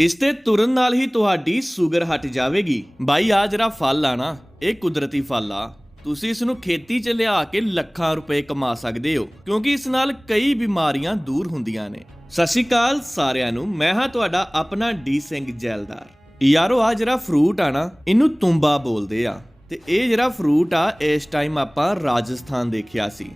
ਇਸ ਤੇ ਤੁਰਨ ਨਾਲ ਹੀ ਤੁਹਾਡੀ ਸ਼ੂਗਰ ਹਟ ਜਾਵੇਗੀ। ਬਾਈ, ਆ ਜਿਹੜਾ ਫਲ ਆ ਨਾ ਇਹ ਕੁਦਰਤੀ ਫਲ ਆ। ਤੁਸੀਂ ਇਸ ਨੂੰ ਖੇਤੀ 'ਚ ਲਿਆ ਕੇ ਲੱਖਾਂ ਰੁਪਏ ਕਮਾ ਸਕਦੇ ਹੋ, ਕਿਉਂਕਿ ਇਸ ਨਾਲ ਕਈ ਬਿਮਾਰੀਆਂ ਦੂਰ ਹੁੰਦੀਆਂ ਨੇ। ਸਤਿ ਸ਼੍ਰੀ ਅਕਾਲ ਸਾਰਿਆਂ ਨੂੰ। ਮੈਂ ਹਾਂ ਤੁਹਾਡਾ ਆਪਣਾ ਡੀ ਸਿੰਘ ਜੈਲਦਾਰ। ਯਾਰੋ, ਆ ਜਿਹੜਾ ਫਰੂਟ ਆ ਨਾ ਇਹਨੂੰ ਤੁੰਬਾ ਬੋਲਦੇ ਆ। ਤੇ ਇਹ ਜਿਹੜਾ ਫਰੂਟ ਆ, ਇਸ ਟਾਈਮ ਆਪਾਂ ਰਾਜਸਥਾਨ ਦੇਖਿਆ ਸੀ।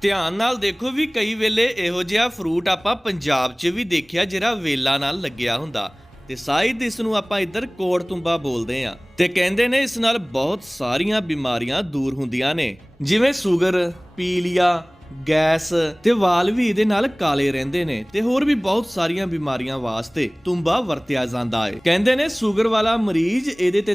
ਧਿਆਨ ਨਾਲ ਦੇਖੋ ਵੀ ਕਈ ਵੇਲੇ ਇਹੋ ਜਿਹਾ ਫਰੂਟ ਆਪਾਂ ਪੰਜਾਬ 'ਚ ਵੀ ਦੇਖਿਆ, ਜਿਹੜਾ ਵੇਲਾਂ ਨਾਲ ਲੱਗਿਆ ਹੁੰਦਾ। ਤੇ ਸ਼ਾਇਦ ਇਸ ਨੂੰ ਆਪਾਂ ਇੱਧਰ ਕੋੜ ਤੁੰਬਾ ਬੋਲਦੇ ਆ ਤੇ ਕਹਿੰਦੇ ਨੇ ਇਸ ਨਾਲ ਬਹੁਤ ਸਾਰੀਆਂ ਬਿਮਾਰੀਆਂ ਦੂਰ ਹੁੰਦੀਆਂ ਨੇ। ਜਿਵੇਂ ਸ਼ੂਗਰ, ਪੀਲੀਆ, ਗੈਸ ਤੇ ਵਾਲ ਵੀ ਇਹਦੇ ਨਾਲ ਕਾਲੇ ਰਹਿੰਦੇ ਨੇ ਤੇ ਹੋਰ ਵੀ ਬਹੁਤ ਸਾਰੀਆਂ ਬਿਮਾਰੀਆਂ ਵਾਸਤੇ ਤੁੰਬਾ ਵਰਤਿਆ ਜਾਂਦਾ ਹੈ। ਕਹਿੰਦੇ ਨੇ ਸ਼ੂਗਰ ਵਾਲਾ ਮਰੀਜ਼ ਇਹਦੇ ਤੇ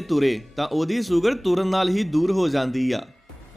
ਤੁਰੇ ਤਾਂ ਉਹਦੀ ਸ਼ੂਗਰ ਤੁਰਨ ਨਾਲ ਹੀ ਦੂਰ ਹੋ ਜਾਂਦੀ ਆ।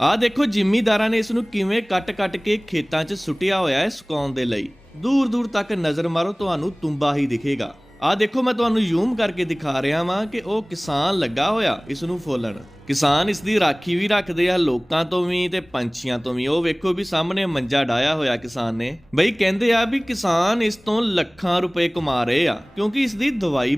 ਆਹ ਦੇਖੋ ਜ਼ਿਮੀਦਾਰਾਂ ਨੇ ਇਸ ਨੂੰ ਕਿਵੇਂ ਕੱਟ-ਕੱਟ ਕੇ ਖੇਤਾਂ 'ਚ ਸੁੱਟਿਆ ਹੋਇਆ ਹੈ ਸੁਕਾਉਣ ਦੇ ਲਈ। ਦੂਰ-ਦੂਰ ਤੱਕ ਨਜ਼ਰ ਮਾਰੋ, ਤੁਹਾਨੂੰ ਤੁੰਬਾ ਹੀ ਦਿਖੇਗਾ। ਆਹ ਦੇਖੋ ਮੈਂ ਤੁਹਾਨੂੰ ਜ਼ੂਮ ਕਰਕੇ ਦਿਖਾ ਰਿਹਾ ਵਾਂ ਕਿ ਉਹ ਕਿਸਾਨ ਲੱਗਾ ਹੋਇਆ ਇਸ ਨੂੰ ਫੋਲਣ ਕਿਸਾਨ ਇਸ ਦੀ ਰਾਖੀ ਵੀ ਰੱਖਦੇ ਆ ਲੋਕਾਂ ਤੋਂ ਵੀ ਤੇ ਪੰਛੀਆਂ ਤੋਂ ਵੀ ਉਹ ਵੇਖੋ ਵੀ ਸਾਹਮਣੇ ਮੰਜਾ ਡਾਇਆ ਹੋਇਆ ਕਿਸਾਨ ਨੇ ਬਈ ਕਹਿੰਦੇ ਆ ਵੀ ਕਿਸਾਨ ਇਸ ਤੋਂ ਲੱਖਾਂ ਰੁਪਏ ਕਮਾ ਰਹੇ ਆ ਕਿਉਂਕਿ ਇਸ ਦੀ ਦਵਾਈ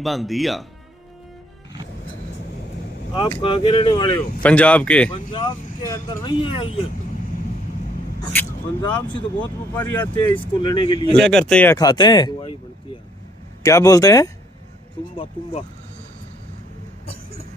ਬਣਦੀ ਆ आप कहाँ के रहने वाले हो ਪੰਜਾਬ ਕੇ पंजाब के अंदर नहीं है ये पंजाब से तो बहुत व्यापारी आते हैं इसको लेने के लिए क्या करते हैं खाते हैं दवाई बनती है क्या बोलते हैं? तुम्बा तुम्बा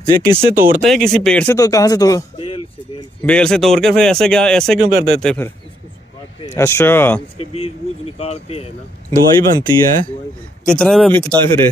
ये किससे तोड़ते हैं? किसी पेड़ से तो कहाँ से तोड़ बेल से बेल से। बेल से तोड़ कर फिर ऐसे क्या ऐसे क्यों कर देते फिर? इसको अच्छा। इसके बीज बूज निकालते हैं ना। दवाई बनती है। कितने में बिकता है फिर ये?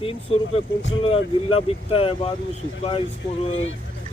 तीन सौ रुपये कुंटल गिल्ला बिकता है बाद में सूखा है इसको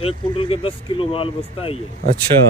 एक कुंटल के दस किलो माल बचता है ये। अच्छा।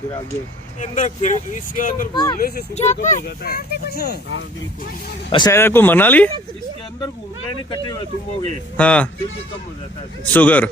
फिर आगे अंदर फिर इसके अंदर घूमने से शुगर कम हो जाता है अच्छा हाँ बिल्कुल अच्छा इधर को मना ली इसके अंदर घूमने नहीं कटे हुए तुम हो गए हाँ फिर भी कम हो जाता है शुगर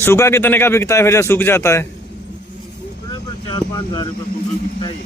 सूखा कितने का बिकता है फिर जब सूख जाता है सूखने पर चार पाँच हजार रुपये कुंटल बिकता है ये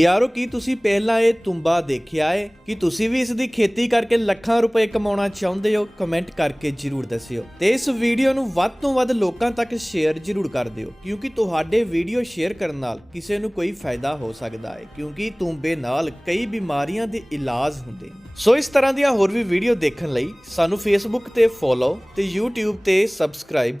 ਯਾਰੋ, ਕੀ ਤੁਸੀਂ ਪਹਿਲਾਂ ਇਹ ਤੁੰਬਾ ਦੇਖਿਆ ਹੈ ਕਿ ਤੁਸੀਂ ਵੀ ਇਸ ਦੀ ਖੇਤੀ ਕਰਕੇ ਲੱਖਾਂ ਰੁਪਏ ਕਮਾਉਣਾ ਚਾਹੁੰਦੇ ਹੋ? ਕਮੈਂਟ ਕਰਕੇ ਜਰੂਰ ਦੱਸਿਓ। ਤੇ ਇਸ ਵੀਡੀਓ ਨੂੰ ਵੱਧ ਤੋਂ ਵੱਧ ਲੋਕਾਂ ਤੱਕ ਸ਼ੇਅਰ ਜਰੂਰ ਕਰ ਦਿਓ, ਕਿਉਂਕਿ ਤੁਹਾਡੇ ਵੀਡੀਓ ਸ਼ੇਅਰ ਕਰਨ ਨਾਲ ਕਿਸੇ ਨੂੰ ਕੋਈ ਫਾਇਦਾ ਹੋ ਸਕਦਾ ਹੈ ਕਿਉਂਕਿ ਤੁੰਬੇ ਨਾਲ ਕਈ ਬਿਮਾਰੀਆਂ ਦੇ ਇਲਾਜ ਹੁੰਦੇ ਨੇ। ਸੋ ਇਸ ਤਰ੍ਹਾਂ ਦੀਆਂ ਹੋਰ ਵੀ ਵੀਡੀਓ ਦੇਖਣ ਲਈ ਸਾਨੂੰ ਫੇਸਬੁੱਕ ਤੇ ਫੋਲੋ ਤੇ YouTube ਤੇ ਸਬਸਕ੍ਰਾਈਬ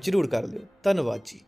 ਜਰੂਰ ਕਰ ਲਿਓ। ਧੰਨਵਾਦ ਜੀ।